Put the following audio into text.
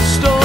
a story.